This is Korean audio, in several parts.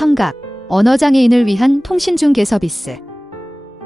청각, 언어장애인을 위한 통신중개 서비스.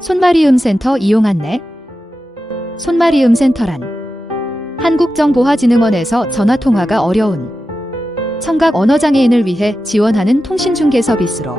손마리음 센터 이용 안내. 손마리음 센터란 한국정보화진흥원에서 전화통화가 어려운 청각 언어장애인을 위해 지원하는 통신중개 서비스로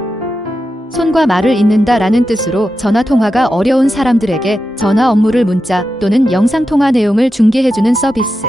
손과 말을 잇는다라는 뜻으로 전화통화가 어려운 사람들에게 전화 업무를 문자 또는 영상통화 내용을 중개해주는 서비스.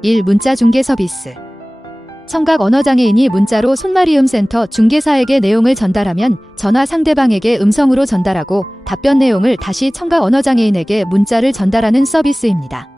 1. 문자 중개 서비스. 청각 언어장애인이 문자로 손마리음 센터 중개사에게 내용을 전달하면 전화 상대방에게 음성으로 전달하고 답변 내용을 다시 청각 언어장애인에게 문자를 전달하는 서비스입니다.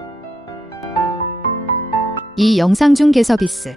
이 영상 중개 서비스.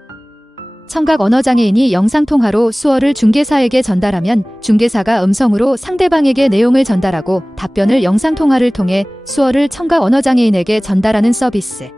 청각 언어장애인이 영상통화로 수어를 중개사에게 전달하면 중개사가 음성으로 상대방에게 내용을 전달하고 답변을 영상통화를 통해 수어를 청각 언어장애인에게 전달하는 서비스.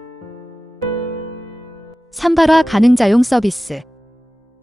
산발화 가능 자용 서비스.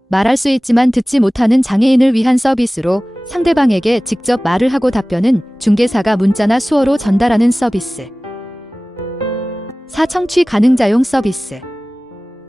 말할 수 있지만 듣지 못하는 장애인을 위한 서비스로 상대방에게 직접 말을 하고 답변은 중개사가 문자나 수어로 전달하는 서비스. 사청취 가능 자용 서비스.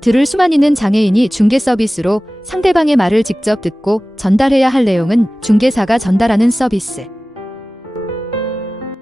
들을 수만 있는 장애인이 중개 서비스로 상대방의 말을 직접 듣고 전달해야 할 내용은 중개사가 전달하는 서비스.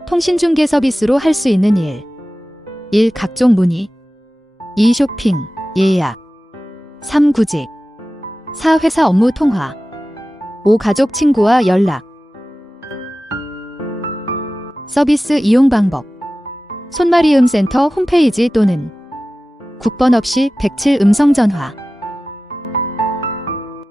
통신 중개 서비스로 할 수 있는 일. 1. 각종 문의. 2. 쇼핑, 예약. 3. 구직. 4. 회사 업무 통화. 5. 가족 친구와 연락. 서비스 이용 방법. 손마리 음 센터 홈페이지 또는 국번 없이 107 음성 전화.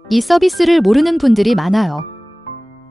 이 서비스를 모르는 분들이 많아요.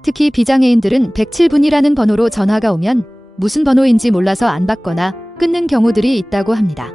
특히 비장애인들은 107분이라는 번호로 전화가 오면 무슨 번호인지 몰라서 안 받거나 끊는 경우들이 있다고 합니다.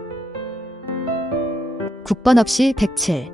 국번 없이 107.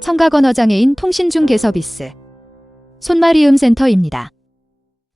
청각 언어 장애인 통신중 개 서비스. 손마리음 센터입니다.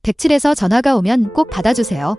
107에서 전화가 오면 꼭 받아주세요.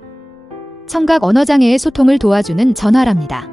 청각 언어 장애의 소통을 도와주는 전화랍니다.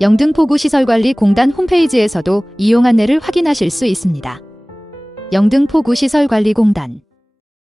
영등포구시설관리공단 홈페이지에서도 이용 안내를 확인하실 수 있습니다. 영등포구시설관리공단